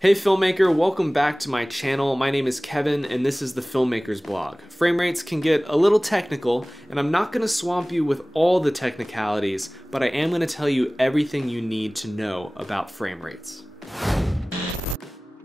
Hey filmmaker, welcome back to my channel. My name is Kevin and this is the Filmmakers Blog. Frame rates can get a little technical and I'm not going to swamp you with all the technicalities, but I am going to tell you everything you need to know about frame rates.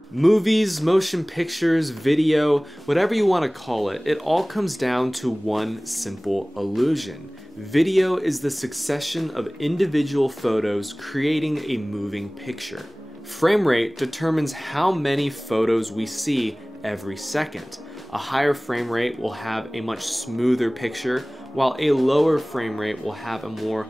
Movies, motion pictures, video, whatever you want to call it, it all comes down to one simple illusion. Video is the succession of individual photos creating a moving picture. Frame rate determines how many photos we see every second. A higher frame rate will have a much smoother picture, while a lower frame rate will have a more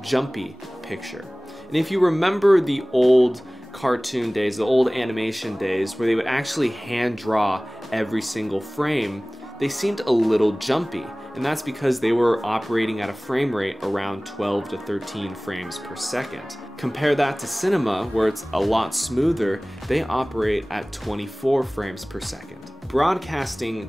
jumpy picture. And if you remember the old cartoon days, the old animation days, where they would actually hand draw every single frame, they seemed a little jumpy and that's because they were operating at a frame rate around 12 to 13 frames per second. Compare that to cinema, where it's a lot smoother, they operate at 24 frames per second. Broadcasting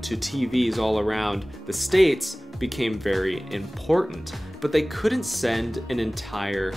to TVs all around the States became very important, but they couldn't send an entire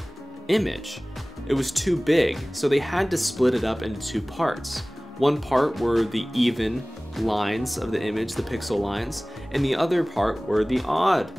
image. It was too big, so they had to split it up into two parts. One part were the even lines of the image, the pixel lines, and the other part were the odd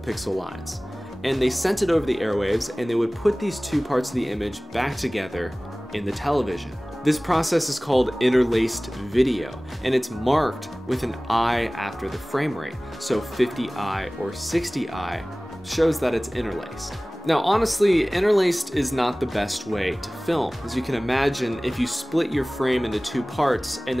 pixel lines. And they sent it over the airwaves and they would put these two parts of the image back together in the television. This process is called interlaced video, and it's marked with an I after the frame rate. So 50i or 60i shows that it's interlaced. Now honestly, interlaced is not the best way to film. As you can imagine, if you split your frame into two parts and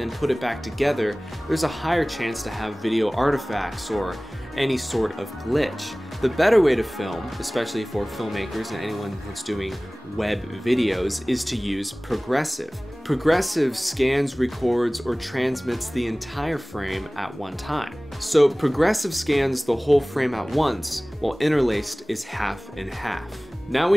then put it back together, there's a higher chance to have video artifacts or any sort of glitch. The better way to film, especially for filmmakers and anyone that's doing web videos, is to use progressive. Progressive scans, records, or transmits the entire frame at one time. So progressive scans the whole frame at once, while interlaced is half and half. Now we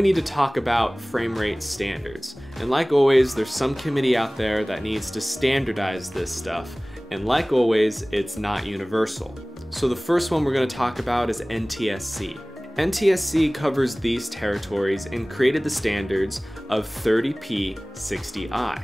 need to talk about frame rate standards. And like always, there's some committee out there that needs to standardize this stuff. And like always, it's not universal. So the first one we're going to talk about is NTSC. NTSC covers these territories and created the standards of 30p 60i.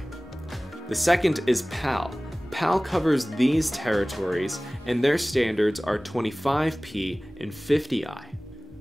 The second is PAL. PAL covers these territories and their standards are 25p and 50i.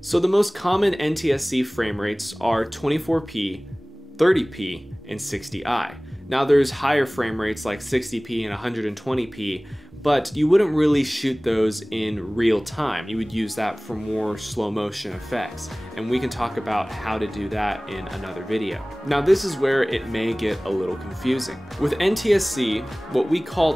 So the most common NTSC frame rates are 24p, 30p, and 60i. Now there's higher frame rates like 60p and 120p, but you wouldn't really shoot those in real time. You would use that for more slow motion effects. And we can talk about how to do that in another video. Now this is where it may get a little confusing. With NTSC, what we call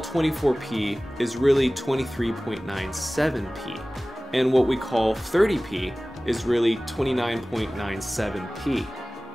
24p is really 23.97p. And what we call 30p is really 29.97p.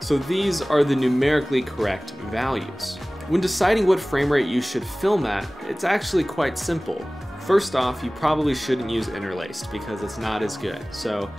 So these are the numerically correct values. When deciding what frame rate you should film at, it's actually quite simple. First off, you probably shouldn't use interlaced because it's not as good, so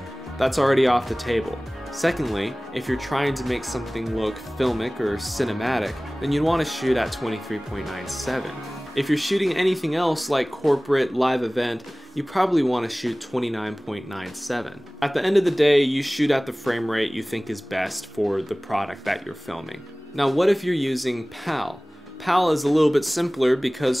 that's already off the table. Secondly, if you're trying to make something look filmic or cinematic, then you'd want to shoot at 23.97. If you're shooting anything else like corporate, live event, you probably want to shoot 29.97. At the end of the day, you shoot at the frame rate you think is best for the product that you're filming. Now what if you're using PAL? PAL is a little bit simpler because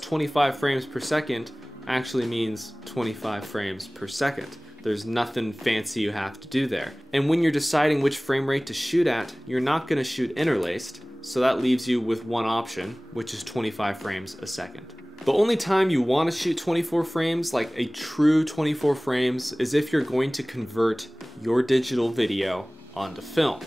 25 frames per second actually means 25 frames per second. There's nothing fancy you have to do there. And when you're deciding which frame rate to shoot at, you're not going to shoot interlaced, so that leaves you with one option, which is 25 frames a second. The only time you want to shoot 24 frames, like a true 24 frames, is if you're going to convert your digital video onto film.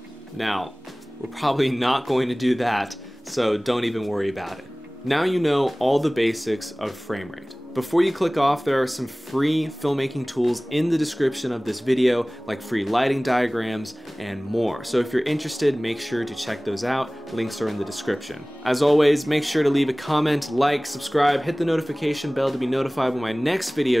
Now, we're probably not going to do that, so don't even worry about it. Now you know all the basics of frame rate. Before you click off, there are some free filmmaking tools in the description of this video, like free lighting diagrams and more. So if you're interested, make sure to check those out. Links are in the description. As always, make sure to leave a comment, like, subscribe, hit the notification bell to be notified when my next video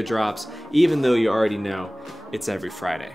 drops, even though you already know it's every Friday.